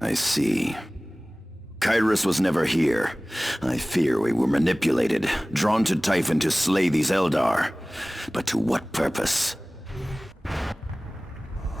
I see. Kyrus was never here. I fear we were manipulated, drawn to Typhon to slay these Eldar. But to what purpose?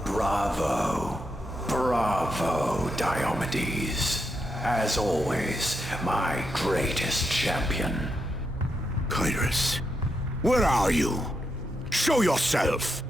Bravo. Bravo, Diomedes. As always, my greatest champion. Kyrus, where are you? Show yourself!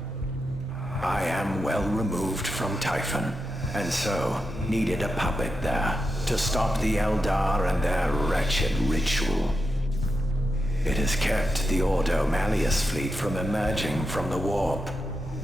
I am well removed from Typhon, and so needed a puppet there to stop the Eldar and their wretched ritual. It has kept the Ordo Malleus fleet from emerging from the warp.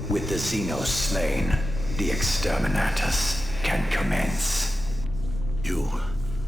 With the Xenos slain, the Exterminatus can commence. You...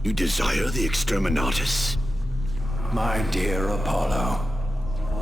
you desire the Exterminatus? My dear Apollo,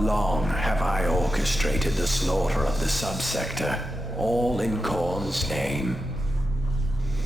long have I orchestrated the slaughter of the subsector, all in Korn's name.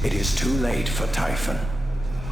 It is too late for Typhon,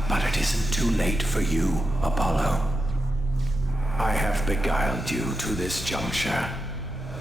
but it isn't too late for you, Apollo. I have beguiled you to this juncture,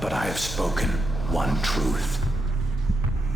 but I have spoken one truth.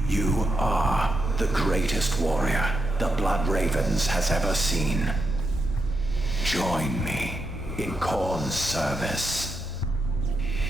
You are the greatest warrior the Blood Ravens has ever seen. Join me in Korn's service.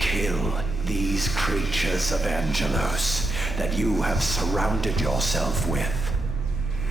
Kill these creatures of Angelos that you have surrounded yourself with.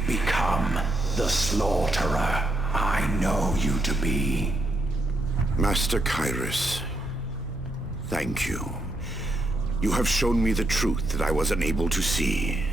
Become the slaughterer I know you to be. Master Kyrus, thank you. You have shown me the truth that I was unable to see.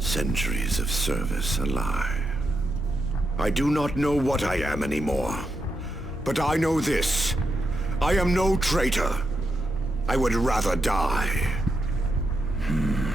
Centuries of service a lie. I do not know what I am anymore. But I know this. I am no traitor. I would rather die. Hmm.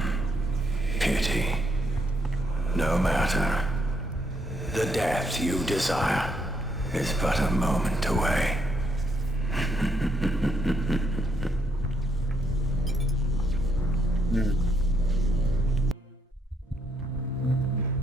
Pity. No matter. The death you desire is but a moment away.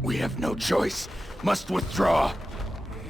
We have no choice. Must withdraw.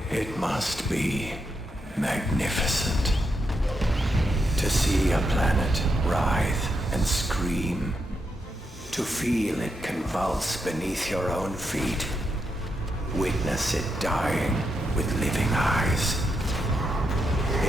It must be magnificent. To see a planet writhe and scream. To feel it convulse beneath your own feet. Witness it dying with living eyes.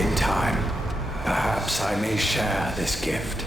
In time, perhaps I may share this gift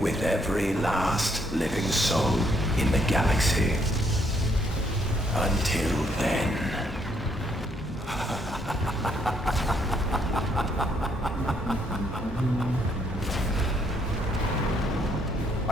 with every last living soul in the galaxy. Until then...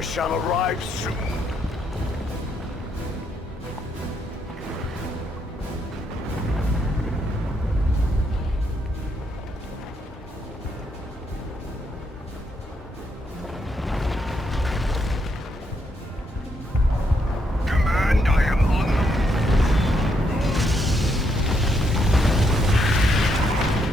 I shall arrive soon.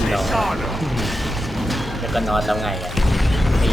นนอนแล้วก็นอนแล้วไงอะตี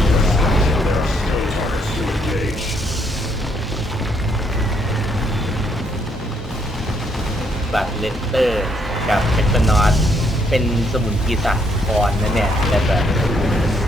บัตเลสเตอร์กับเปกนอตเป็นสมุนกีสัตพรนะเนี่ยแต่แบบ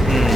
อืม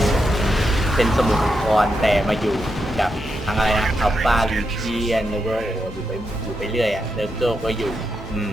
เป็นสมุนพรแต่มาอยู่กับทางอะไรนะอัลฟาลีเจียนแล้วก็โอ้อยู่ไปอยู่ไปเรื่อยอะเดอร์เกิลก็อยู่ อืม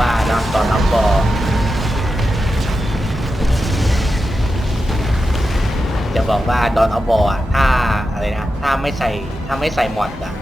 ว่าเนอะตอนน้องบอจะบอกว่าดอนเอาบออะถ้าอะไรนะถ้าไม่ใส่ถ้าไม่ใส่มอดอะ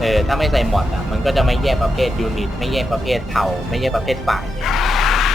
เออถ้าไม่ใส่มอดอะมันก็จะไม่แยกประเภทยูนิต ไม่แยกประเภทเผ่า ไม่แยกประเภทฝ่าย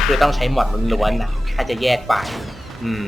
คือต้องใช้มอดล้วนๆอะถ้าจะแยกฝ่าย อืม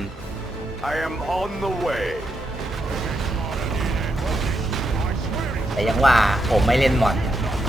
I am on the way. แต่ยังว่าผมไม่เล่นมอด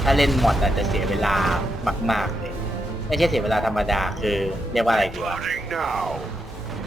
ถ้าเล่นมอดอาจจะเสียเวลามาก ๆเลย ไม่ใช่เสียเวลาธรรมดาคือ เรียกว่าอะไรดีวะ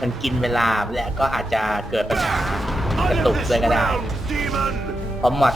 มันกินเวลาและก็อาจจะเกิดปัญหากระตุกด้วยก็ได้เพราะมอด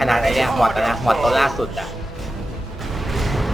ขนาดไอเนี้ยมอดนะมอดตัวล่าสุดอะ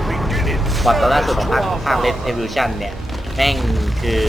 Begin it. มอดตัวล่าสุดของภาคภาคเลดเอวิชันเนี่ยแม่งคือ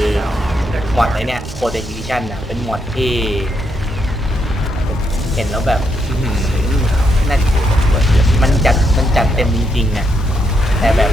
มอดไอเนี้ยโคเดดิชันอะเป็นมอดที่ เห็นแล้วแบบน่า อื้อหือน่าริงๆอะแต่แบบ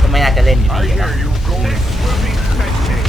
ก็ไม่น่าจะเล่นอยู่ I ดีอะ hear เนาะ you going swimming fishing.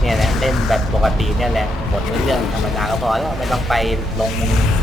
เนี่ยแหละเล่นแบบปกติเนี่ยแหละหมดเรื่องธรรมดาก็พอแล้วไม่ต้องไปลง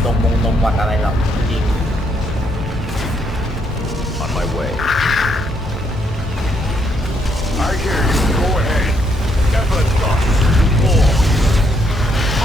ลงมงลงวัดอะไรหรอกจริง On my way. I hear you. Go ahead. Never thought. More.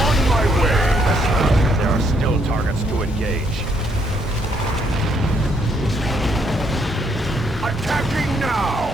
On my way. There are still targets to engage. Attacking now.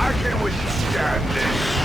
I can withstand this.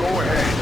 Go ahead.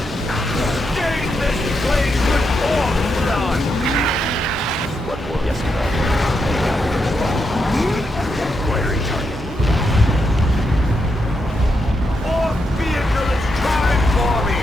Stain this place with blood. What will yes, Acquiring target. Off vehicle is trying for me.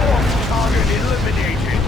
Off target eliminated.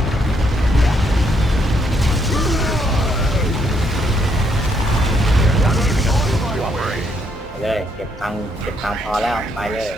เลยเก็บตังค์เก็บตังค์พอแล้วไปเลย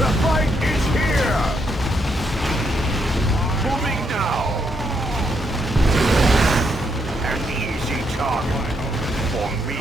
The fight is here! Moving now! An easy target for me.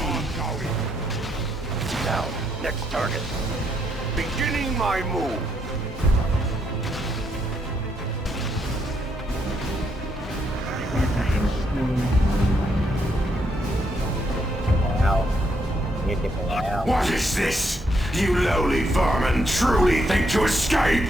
Now, next target. Beginning my move. เก็บไปแล้ว What is this? You lowly vermin truly think to escape?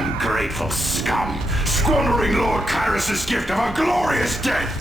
Ungrateful scum, squandering Lord Kyrus's gift of a glorious death!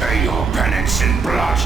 Pay your penance in blood!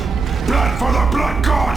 Blood for the blood god!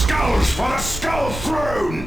Skulls for the skull throne!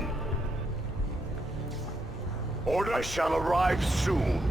Order shall arrive soon.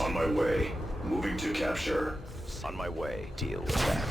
On my way. Moving to capture. On my way. Deal with that.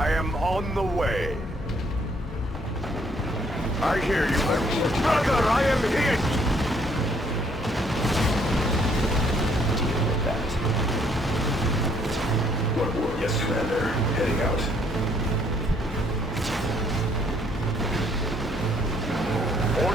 I am on the way. I hear you. Brother, I am hit! Deal with that. What word? Yes, Commander. Heading out.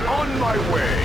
On my way.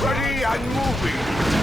Ready and moving.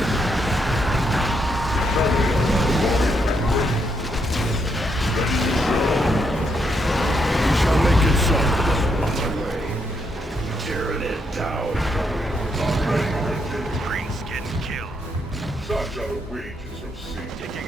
Wages of sin. Taking.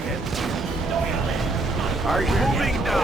Are you moving now?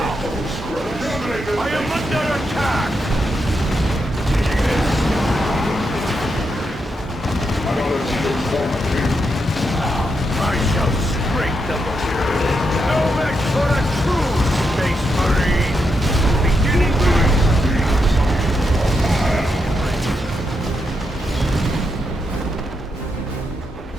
I am under attack. I shall scrape them. No match for a true space marine.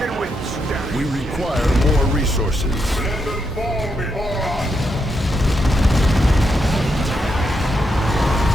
can withstand. We require more resources. Let them fall before us.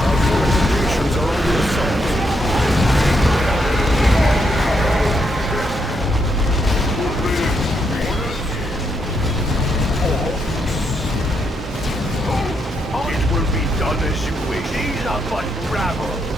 Our are under assault. It will be done as you wish. These are but gravel.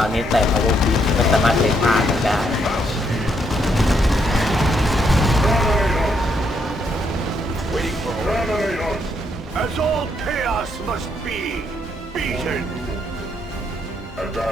ตอนนี้แต่พาวเวอร์พีไม่สามารถเล็งพลาดได้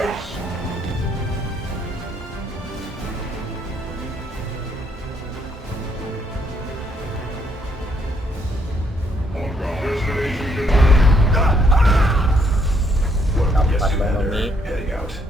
As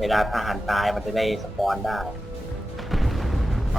เวลาทหารตายมันจะได้สปอนได้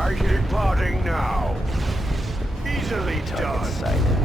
I hear parting now. Easily done.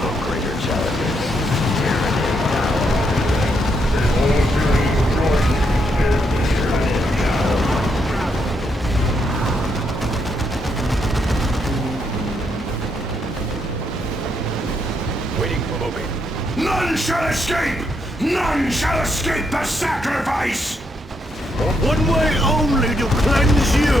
only to cleanse you.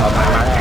Okay.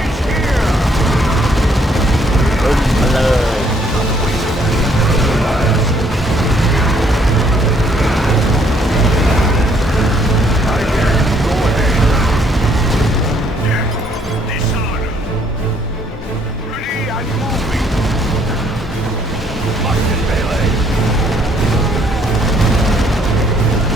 Oh,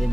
None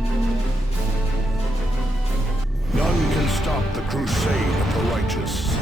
can stop the crusade of the righteous.